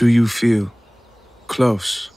Do you feel close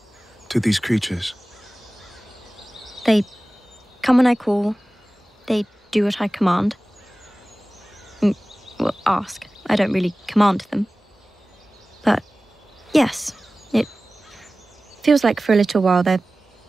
to these creatures? They come when I call. They do what I command. Mm, Well, ask. I don't really command them. But yes, it feels like for a little while they're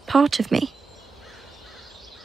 part of me.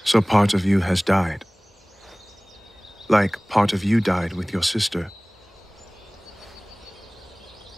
So part of you has died. Like part of you died with your sister.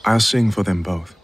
I'll sing for them both.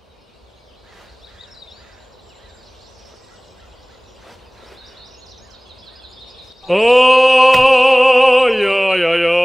Oh, yeah, yeah, yeah.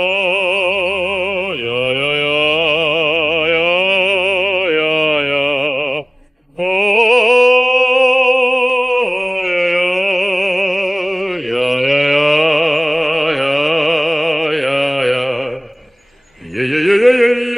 Yeah, yeah, yeah.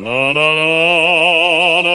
na na na na na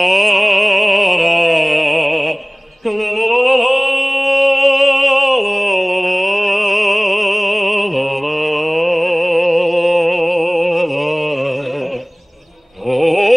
Oh